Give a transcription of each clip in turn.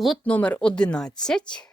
Лот номер 11.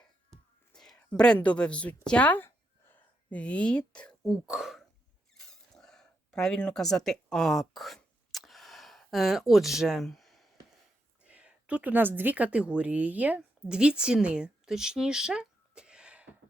Брендове взуття від УК. Правильно казати АК. Е, Отже, тут у нас дві категорії є, дві ціни, точніше.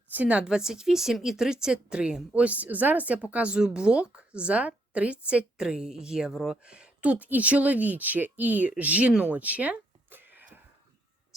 Ціна 28 і 33. Ось зараз я показую блок за 33 євро. Тут і чоловіче, і жіноче.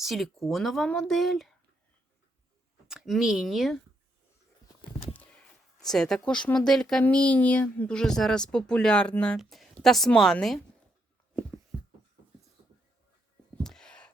Силіконова модель. Міні. Це також моделька міні, дуже зараз популярна. Тасмани.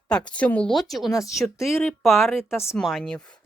Так, в цьому лоті у нас 4 пари тасманів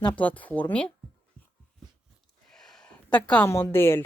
на платформі. Така модель.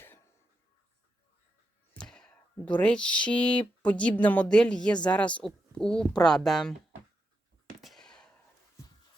До речі, подібна модель є зараз у, Prada.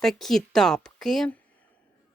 Такі тапки.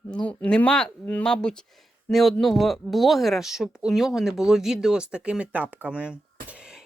Ну, нема, мабуть, ні одного блогера, щоб у нього не було відео з такими тапками.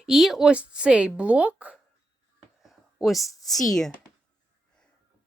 І ось цей блок, ось ці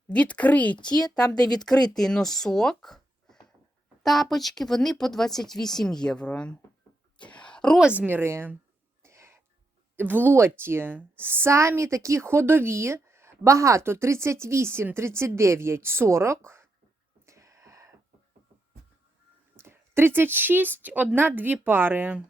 відкриті, там, де відкритий носок, тапочки, вони по 28 євро. Розміри в лоті самі такі ходові, багато 38, 39, 40. 36, одна-дві пари.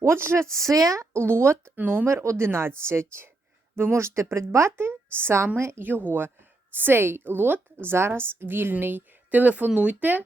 Отже, це лот номер 11. Ви можете придбати саме його. Цей лот зараз вільний. Телефонуйте.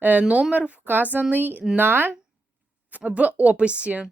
Е, Номер вказаний на, в описі.